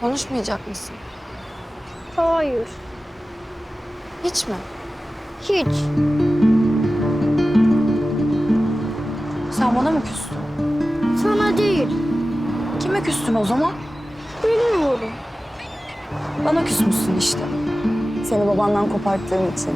Konuşmayacak mısın? Hayır. Hiç mi? Hiç. Sen bana mı küstün? Sana değil. Kime küstün o zaman? Bilmiyorum. Bana küsmüşsün işte. Seni babandan koparttığım için,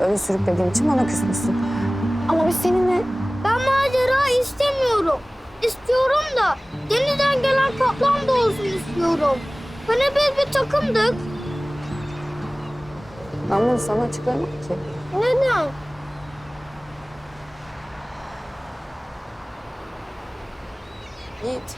öyle sürüklediğim için bana küsmüşsün. Ama biz seninle Ben macera istemiyorum. İstiyorum da denizden gelen istiyorum. Hani biz bir takımdık. ben bunu sana açıklamam ki. Neden? Yiğit.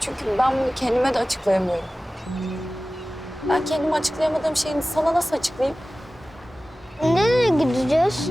Çünkü ben bunu kendime de açıklayamıyorum. Ben kendime açıklayamadığım şeyi sana nasıl açıklayayım Nereye gideceğiz?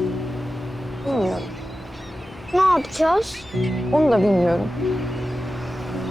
bilmiyorum. Ne yapacağız? Onu da bilmiyorum.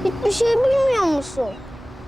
Hiçbir şey bilmiyor musun?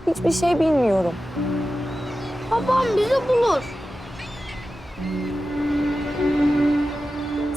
Hiçbir şey bilmiyorum. Babam bizi bulur.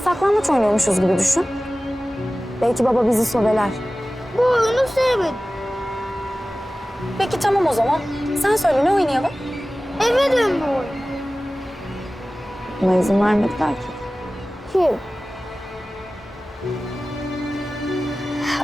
Saklambaç oynuyormuşuz gibi düşün. Belki baba bizi sobeler. Bu oyunu sevmedim. Peki tamam o zaman. Sen söyle ne oynayalım? Eve dönme oyunu. Buna izin vermediler ki. Kim?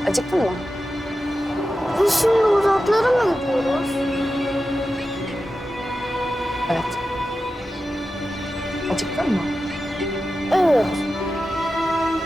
Acıktın mı? Biz şimdi uzaklara mı gidiyoruz? Evet. Acıktın mı? Evet.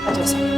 Hadi o zaman.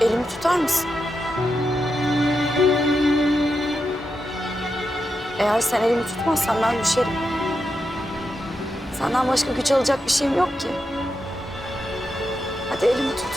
Elimi tutar mısın? Eğer sen elimi tutmazsan ben düşerim. Senden başka güç alacak bir şeyim yok ki. Hadi elimi tut.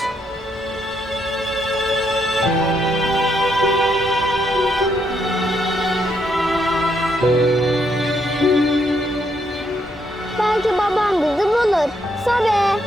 Belki babam bizi bulur. Sabe.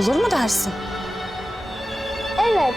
Olur mu dersin? Evet.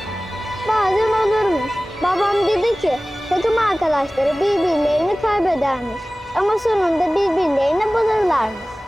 Bazen olurmuş. Babam dedi ki takım arkadaşları birbirlerini kaybedermiş. Ama sonunda birbirlerini bulurlarmış.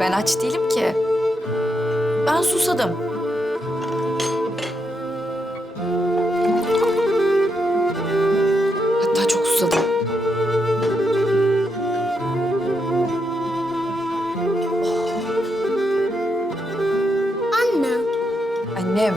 Ben aç değilim ki. Ben susadım. Hatta çok susadım. Anne, Annem,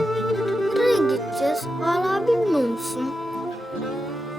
nereye gideceğiz? Hala bilmiyor musun?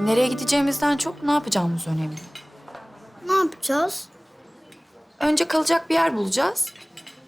nereye gideceğimizden çok ne yapacağımız önemli. Ne yapacağız? Önce kalacak bir yer bulacağız.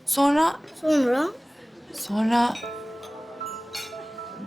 Sonra, Sonra? sonra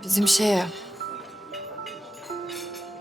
bizim şeye...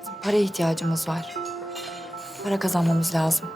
Bizim paraya ihtiyacımız var. Para kazanmamız lazım.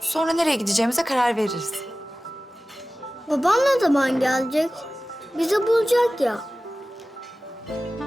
Sonra nereye gideceğimize karar veririz. Babam ne zaman gelecek? Bizi bulacak ya.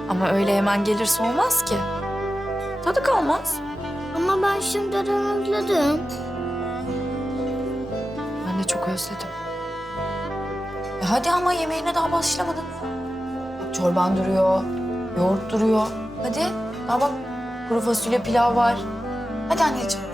Ama öyle hemen gelirse olmaz ki. Tadı kalmaz. Ama ben şimdiden özledim. Çok özledim. E hadi ama yemeğine daha başlamadın. Bak çorban duruyor, yoğurt duruyor. Hadi daha bak kuru fasulye pilav var. Hadi anneciğim.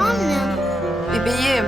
Anne, Bebeğim.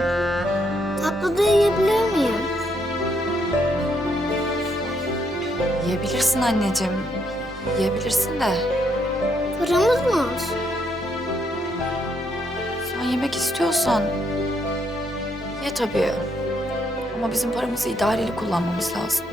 tatlı da yiyebilir miyim? Yiyebilirsin anneciğim. Yiyebilirsin de. Paramız mı az? Sen yemek istiyorsan ye tabii. Ama bizim paramızı idareli kullanmamız lazım.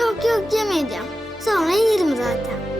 Yok yok yemeyeceğim. Sonra yerim zaten.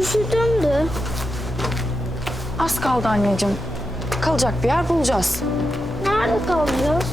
üşüdüm de. Az kaldı anneciğim. Kalacak bir yer bulacağız. Nerede kalacağız?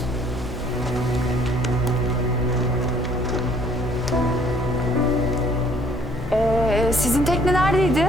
Ee, sizin tekne neredeydi?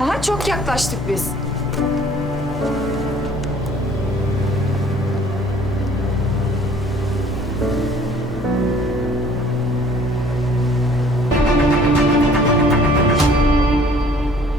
Aha, çok yaklaştık biz.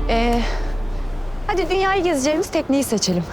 Ee, hadi dünyayı gezeceğimiz tekneyi seçelim.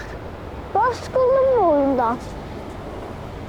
Ben sıkıldım bu oyundan.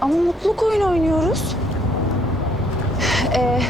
Ama mutluluk oyunu oynuyoruz. Ee,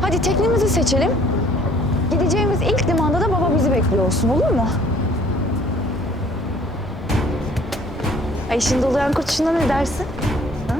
hadi teknemizi seçelim. Gideceğimiz ilk limanda da baba bizi bekliyor olsun olur mu? Ay şimdi dolayan kurtuşuna ne dersin? Ha?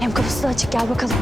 Hem kapısı da açık gel bakalım.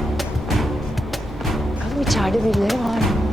Bakalım içeride birileri var mı?